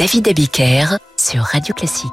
David Abiker sur Radio Classique.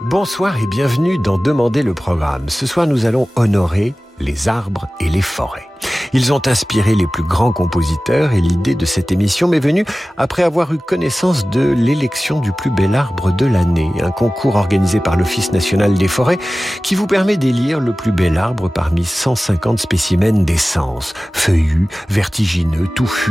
Bonsoir et bienvenue dans Demander le programme. Ce soir, nous allons honorer les arbres et les forêts. Ils ont inspiré les plus grands compositeurs et l'idée de cette émission m'est venue après avoir eu connaissance de l'élection du plus bel arbre de l'année, un concours organisé par l'Office national des forêts qui vous permet d'élire le plus bel arbre parmi 150 spécimens d'essence, feuillus, vertigineux, touffus,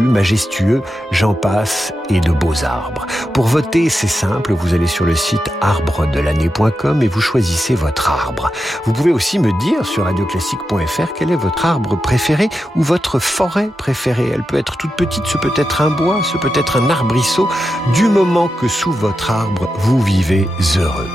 majestueux, j'en passe et de beaux arbres. Pour voter, c'est simple, vous allez sur le site arbredelannée.com et vous choisissez votre arbre. Vous pouvez aussi me dire sur radioclassique.fr quel est votre arbre préféré ou votre forêt préférée. Elle peut être toute petite, ce peut être un bois, ce peut être un arbrisseau, du moment que sous votre arbre, vous vivez heureux.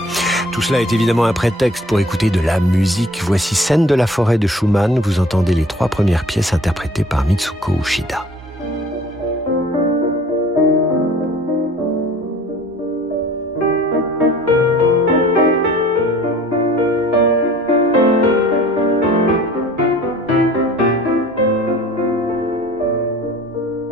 Tout cela est évidemment un prétexte pour écouter de la musique. Voici Scène de la forêt de Schumann. Vous entendez les trois premières pièces interprétées par Mitsuko Ushida.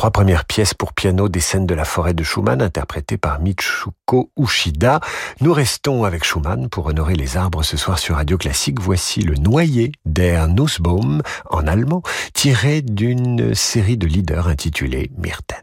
Trois premières pièces pour piano des scènes de la forêt de Schumann interprétées par Michuko Ushida. Nous restons avec Schumann pour honorer les arbres ce soir sur Radio Classique. Voici le noyer der Nussbaum en allemand tiré d'une série de leaders intitulée Myrten.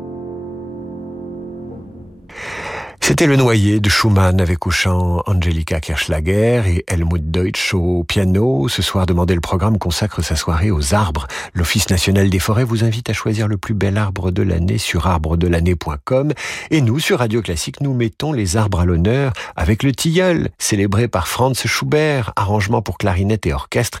C'était le noyer de Schumann avec au chant Angelika Kirchlager et Helmut Deutsch au piano. Ce soir, Demandez le programme consacre sa soirée aux arbres. L'Office national des forêts vous invite à choisir le plus bel arbre de l'année sur arbredelannée.com. Et nous, sur Radio Classique, nous mettons les arbres à l'honneur avec le tilleul, célébré par Franz Schubert, arrangement pour clarinette et orchestre.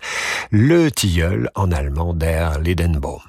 Le tilleul en allemand der Ledenbaum.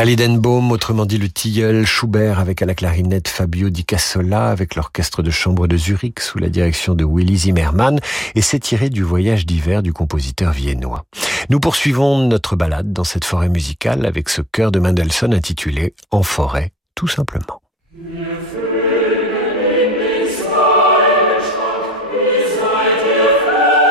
Derlidenbaum, autrement dit le tilleul, Schubert avec à la clarinette Fabio Di Cassola avec l'orchestre de chambre de Zurich sous la direction de Willy Zimmermann et c'est tiré du voyage d'hiver du compositeur viennois. Nous poursuivons notre balade dans cette forêt musicale avec ce chœur de Mendelssohn intitulé En forêt, tout simplement.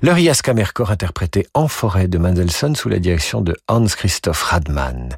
Le Kammerchor interprété En forêt de Mendelssohn sous la direction de Hans Christoph Radmann.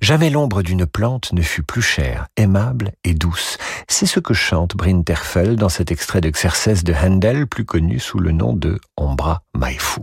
Jamais l'ombre d'une plante ne fut plus chère, aimable et douce. C'est ce que chante Bryn Terfel dans cet extrait de Xerxes de Handel, plus connu sous le nom de Ombra Maifu.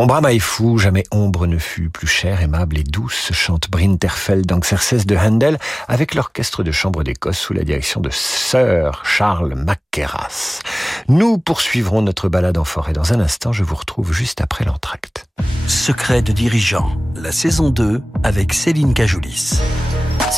Mon Brahma est fou, jamais ombre ne fut plus chère, aimable et douce, chante Brinterfeld d'Anxerces de Handel avec l'orchestre de chambre d'Écosse sous la direction de Sir Charles Mackerras. Nous poursuivrons notre balade en forêt. Dans un instant, je vous retrouve juste après l'entracte. Secret de dirigeant, la saison 2 avec Céline Cajoulis.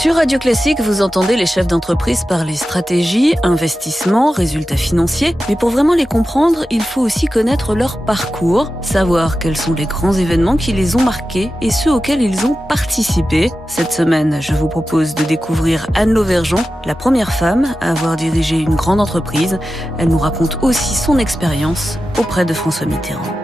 Sur Radio Classique, vous entendez les chefs d'entreprise parler stratégie, investissement, résultats financiers. Mais pour vraiment les comprendre, il faut aussi connaître leur parcours, savoir quels sont les grands événements qui les ont marqués et ceux auxquels ils ont participé. Cette semaine, je vous propose de découvrir Anne Lauvergeon, la première femme à avoir dirigé une grande entreprise. Elle nous raconte aussi son expérience auprès de François Mitterrand.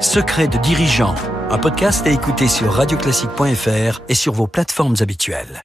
Secret de dirigeant, un podcast à écouter sur radioclassique.fr et sur vos plateformes habituelles.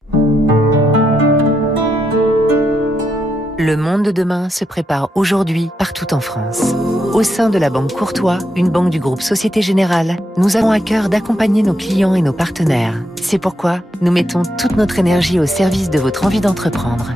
Le monde de demain se prépare aujourd'hui partout en France. Au sein de la Banque Courtois, une banque du groupe Société Générale, nous avons à cœur d'accompagner nos clients et nos partenaires. C'est pourquoi nous mettons toute notre énergie au service de votre envie d'entreprendre.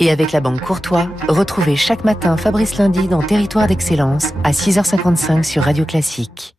Et avec la Banque Courtois, retrouvez chaque matin Fabrice Lundi dans Territoire d'Excellence à 6h55 sur Radio Classique.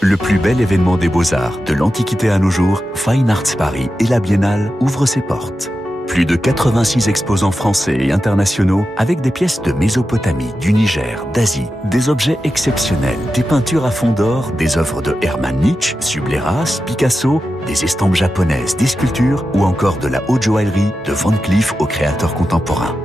Le plus bel événement des beaux-arts, de l'Antiquité à nos jours, Fine Arts Paris et la Biennale ouvrent ses portes. Plus de 86 exposants français et internationaux avec des pièces de Mésopotamie, du Niger, d'Asie, des objets exceptionnels, des peintures à fond d'or, des œuvres de Hermann Nietzsche, Subleras, Picasso, des estampes japonaises, des sculptures ou encore de la haute joaillerie de Van Cleef aux créateurs contemporains.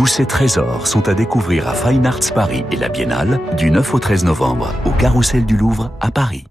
Tous ces trésors sont à découvrir à Fine Arts Paris et la Biennale du 9 au 13 novembre au Carrousel du Louvre à Paris.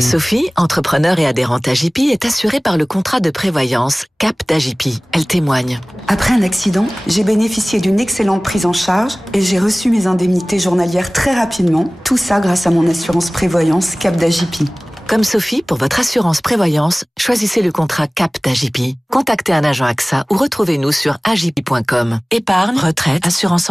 Sophie, entrepreneur et adhérente à JP, est assurée par le contrat de prévoyance CAP d'AJP. Elle témoigne. Après un accident, j'ai bénéficié d'une excellente prise en charge et j'ai reçu mes indemnités journalières très rapidement. Tout ça grâce à mon assurance prévoyance CAP d'AJP. Comme Sophie, pour votre assurance prévoyance, choisissez le contrat CAP d'AJP. Contactez un agent AXA ou retrouvez-nous sur agip.com. Épargne, retraite, assurance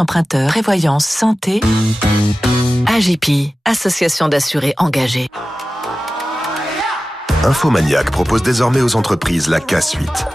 emprunteur, prévoyance, santé. AJP, association d'assurés engagés. Infomaniac propose désormais aux entreprises la K-Suite.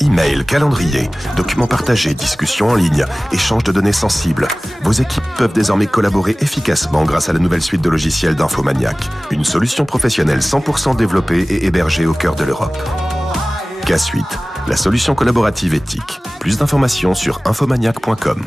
Email, calendrier, documents partagés, discussions en ligne, échange de données sensibles. Vos équipes peuvent désormais collaborer efficacement grâce à la nouvelle suite de logiciels d'Infomaniac. Une solution professionnelle 100% développée et hébergée au cœur de l'Europe. K-Suite, la solution collaborative éthique. Plus d'informations sur infomaniac.com.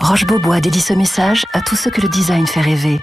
Roche Beaubois dédie ce message à tous ceux que le design fait rêver.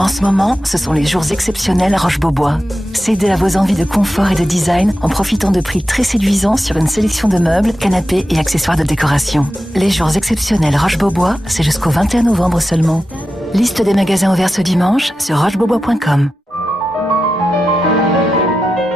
En ce moment, ce sont les jours exceptionnels à Roche-Beaubois. Cédez à vos envies de confort et de design en profitant de prix très séduisants sur une sélection de meubles, canapés et accessoires de décoration. Les jours exceptionnels Roche-Beaubois, c'est jusqu'au 21 novembre seulement. Liste des magasins ouverts ce dimanche sur rochebeaubois.com.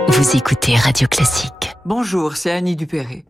Vous écoutez Radio Classique. Bonjour, c'est Annie Dupéré.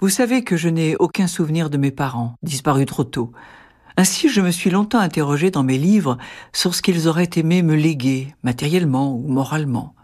Vous savez que je n'ai aucun souvenir de mes parents, disparus trop tôt. Ainsi, je me suis longtemps interrogé dans mes livres sur ce qu'ils auraient aimé me léguer, matériellement ou moralement.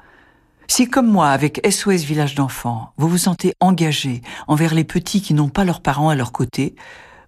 Si, comme moi, avec SOS Village d'enfants, vous vous sentez engagé envers les petits qui n'ont pas leurs parents à leur côté,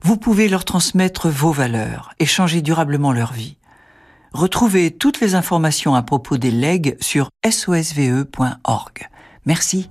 vous pouvez leur transmettre vos valeurs et changer durablement leur vie. Retrouvez toutes les informations à propos des legs sur sosve.org. Merci.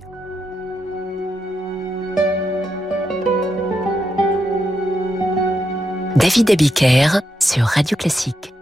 David Abiker sur Radio Classique.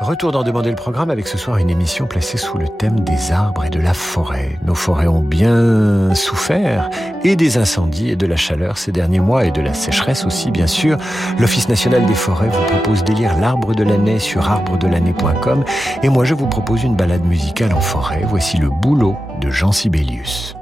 Retour d'en demander le programme avec ce soir une émission placée sous le thème des arbres et de la forêt. Nos forêts ont bien souffert et des incendies et de la chaleur ces derniers mois et de la sécheresse aussi bien sûr. L'Office national des forêts vous propose d'élire l'arbre de l'année sur arbredelannée.com et moi je vous propose une balade musicale en forêt. Voici le boulot de Jean Sibelius.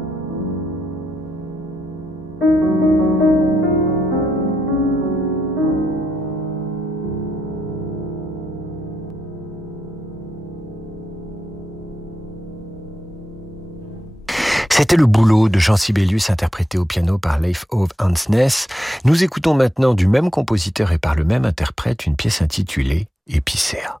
C'était le boulot de Jean Sibelius interprété au piano par Leif Ove Hansness. Nous écoutons maintenant du même compositeur et par le même interprète une pièce intitulée Épicéa.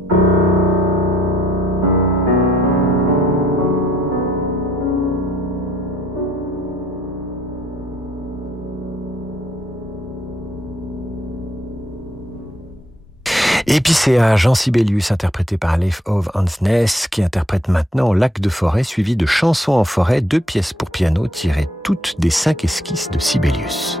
Épicéa, Jean Sibelius, interprété par Leif Ove Hansness, qui interprète maintenant Lac de forêt, suivi de Chansons en forêt, deux pièces pour piano tirées toutes des cinq esquisses de Sibelius.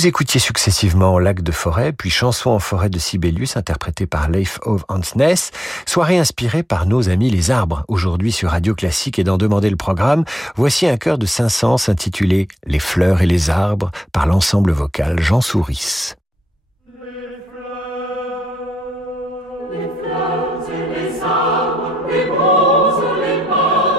Vous écoutiez successivement Lac de forêt, puis Chanson en forêt de Sibelius, interprétée par Leif Ove Hansness, soirée inspirée par nos amis les arbres. Aujourd'hui sur Radio Classique et d'en demander le programme, voici un chœur de Saint-Saëns intitulé Les fleurs et les arbres par l'ensemble vocal Jean Souris.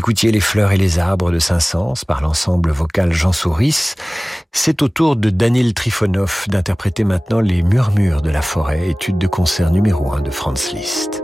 Écoutiez Les fleurs et les arbres de Saint-Saëns par l'ensemble vocal Jean Souris. C'est au tour de Daniel Trifonov d'interpréter maintenant Les murmures de la forêt, étude de concert numéro 1 de Franz Liszt.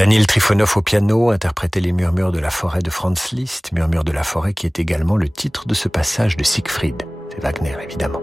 Daniel Trifonov au piano interprétait les murmures de la forêt de Franz Liszt, murmures de la forêt qui est également le titre de ce passage de Siegfried. C'est Wagner évidemment.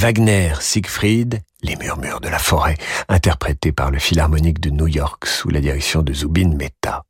Wagner, Siegfried, les murmures de la forêt, interprétés par le Philharmonique de New York sous la direction de Zubin Mehta.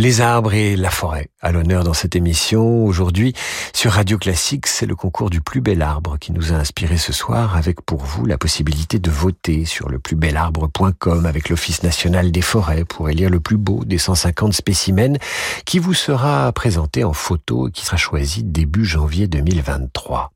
Les arbres et la forêt, à l'honneur dans cette émission. Aujourd'hui, sur Radio Classique, c'est le concours du plus bel arbre qui nous a inspiré ce soir, avec pour vous la possibilité de voter sur le plusbelarbre.com avec l'Office national des forêts pour élire le plus beau des 150 spécimens qui vous sera présenté en photo et qui sera choisi début janvier 2023.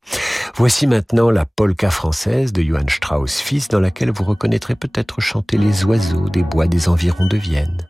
Voici maintenant la polka française de Johann Strauss fils dans laquelle vous reconnaîtrez peut-être chanter les oiseaux des bois des environs de Vienne.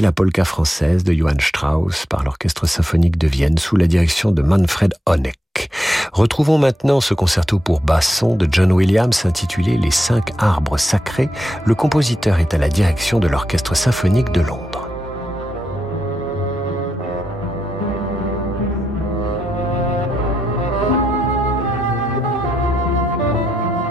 La polka française de Johann Strauss par l'Orchestre symphonique de Vienne sous la direction de Manfred Honeck. Retrouvons maintenant ce concerto pour basson de John Williams intitulé Les cinq arbres sacrés. Le compositeur est à la direction de l'Orchestre symphonique de Londres.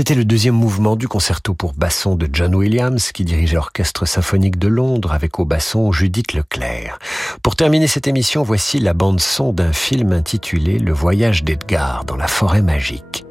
C'était le deuxième mouvement du concerto pour basson de John Williams qui dirige l'Orchestre symphonique de Londres avec au basson Judith Leclerc. Pour terminer cette émission, voici la bande son d'un film intitulé Le voyage d'Edgar dans la forêt magique.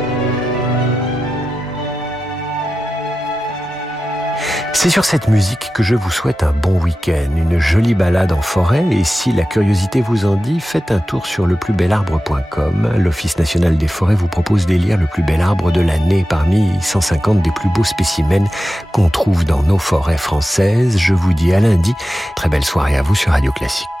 Sur cette musique que je vous souhaite un bon week-end, une jolie balade en forêt et si la curiosité vous en dit, faites un tour sur leplusbelarbre.com. L'Office national des forêts vous propose d'élire le plus bel arbre de l'année parmi 150 des plus beaux spécimens qu'on trouve dans nos forêts françaises. Je vous dis à lundi. Très belle soirée à vous sur Radio Classique.